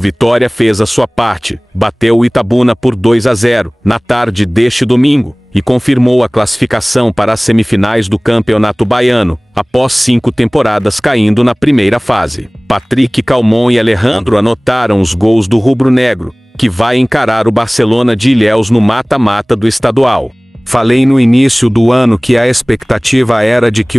Vitória fez a sua parte, bateu o Itabuna por 2 a 0 na tarde deste domingo e confirmou a classificação para as semifinais do Campeonato Baiano, após cinco temporadas caindo na primeira fase. Patrick Calmon e Alejandro anotaram os gols do rubro-negro, que vai encarar o Barcelona de Ilhéus no mata-mata do estadual. Falei no início do ano que a expectativa era de que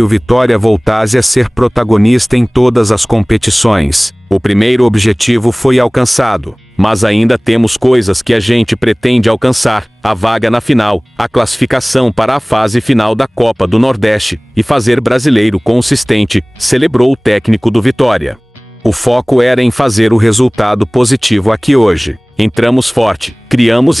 o Vitória voltasse a ser protagonista em todas as competições. O primeiro objetivo foi alcançado, mas ainda temos coisas que a gente pretende alcançar: a vaga na final, a classificação para a fase final da Copa do Nordeste e fazer brasileiro consistente, celebrou o técnico do Vitória. O foco era em fazer o resultado positivo aqui hoje. Entramos forte, criamos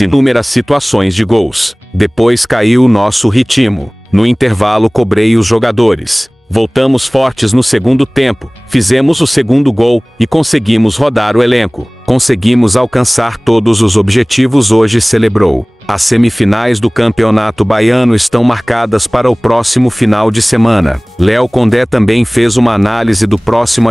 inúmeras situações de gols. Depois caiu o nosso ritmo. No intervalo cobrei os jogadores. Voltamos fortes no segundo tempo, fizemos o segundo gol e conseguimos rodar o elenco. Conseguimos alcançar todos os objetivos hoje celebrou. As semifinais do Campeonato Baiano estão marcadas para o próximo final de semana. Léo Condé também fez uma análise do próximo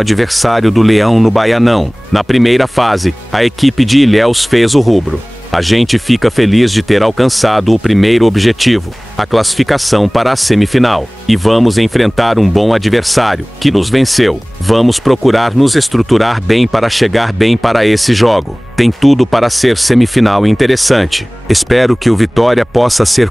adversário do Leão no Baianão. Na primeira fase, a equipe de Ilhéus fez o rubro. A gente fica feliz de ter alcançado o primeiro objetivo, a classificação para a semifinal. E vamos enfrentar um bom adversário, que nos venceu. Vamos procurar nos estruturar bem para chegar bem para esse jogo. Tem tudo para ser semifinal interessante. Espero que o Vitória possa ser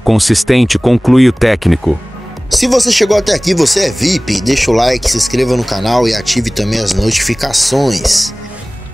consistente, conclui o técnico. Se você chegou até aqui, você é VIP, deixa o like, se inscreva no canal e ative também as notificações.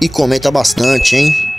E comenta bastante, hein?